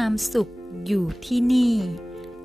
ความสุขอยู่ที่นี่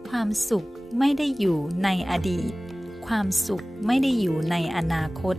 ความสุขไม่ได้อยู่ในอดีต ความสุขไม่ได้อยู่ในอนาคต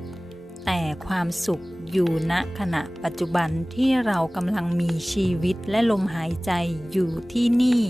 แต่ความสุขอยู่ณขณะปัจจุบันที่เรากำลังมีชีวิตและลมหายใจอยู่ที่นี่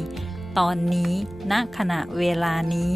ตอนนี้ณขณะเวลานี้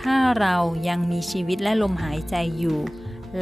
ถ้าเรายังมีชีวิตและลมหายใจอยู่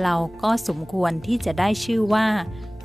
เราก็สมควรที่จะได้ชื่อว่า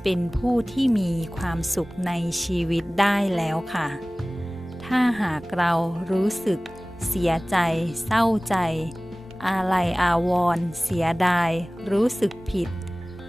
เป็นผู้ที่มีความสุขในชีวิตได้แล้วค่ะ ถ้าหากเรารู้สึกเสียใจ เศร้าใจ อาลัยอาวรณ์เสียดาย รู้สึกผิด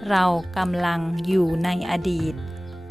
เรากำลังอยู่ในอดีต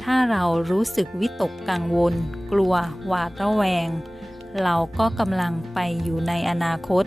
ถ้าเรารู้สึกวิตกกังวล กลัวหวาดระแวง เราก็กำลังไปอยู่ในอนาคต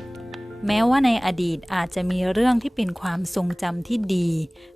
แม้ว่าในอดีตอาจจะมีเรื่องที่เป็นความทรงจำที่ดี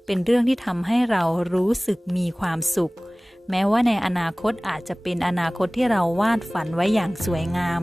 เป็นเรื่องที่ทำให้เรารู้สึกมีความสุข แม้ว่าในอนาคตอาจจะเป็นอนาคตที่เราวาดฝันไว้อย่างสวยงาม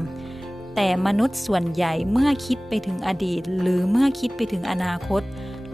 แต่มนุษย์ส่วนใหญ่เมื่อคิดไปถึงอดีต หรือเมื่อคิดไปถึงอนาคต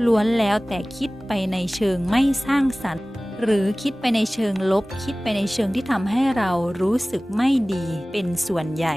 ล้วนแล้วแต่คิดไปในเชิงไม่สร้างสรรค์ หรือคิดไปในเชิงลบ คิดไปในเชิงที่ทำให้เรารู้สึกไม่ดีเป็นส่วนใหญ่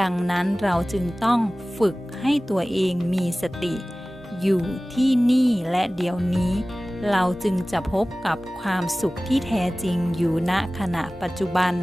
ดังนั้นเราจึงต้องฝึกให้ตัวเองมีสติ อยู่ที่นี่และเดี๋ยวนี้ เราจึงจะพบกับความสุขที่แท้จริงอยู่ณขณะปัจจุบัน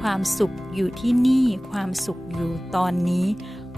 ความสุขอยู่ที่นี่ ความสุขอยู่ตอนนี้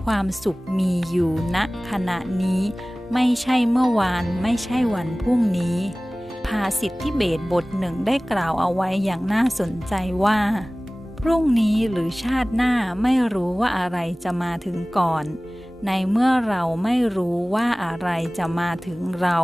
ความสุขมีอยู่ณขณะนี้ ไม่ใช่เมื่อวานไม่ใช่วันพรุ่งนี้ภาษิตที่เบตบทหนึ่งได้กล่าวเอาไว้อย่างน่าสนใจว่า พรุ่งนี้หรือชาติหน้าไม่รู้ว่าอะไรจะมาถึงก่อน ในเมื่อเราไม่รู้ว่าอะไรจะมาถึงเรา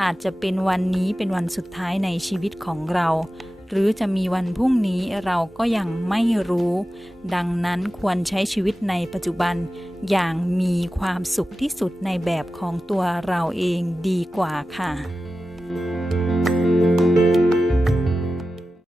อาจจะเป็นวันนี้เป็นวันสุดท้ายในชีวิตของเรา หรือจะมีวันพรุ่งนี้เราก็ยังไม่รู้ ดังนั้นควรใช้ชีวิตในปัจจุบัน อย่างมีความสุขที่สุดในแบบของตัวเราเองดีกว่าค่ะ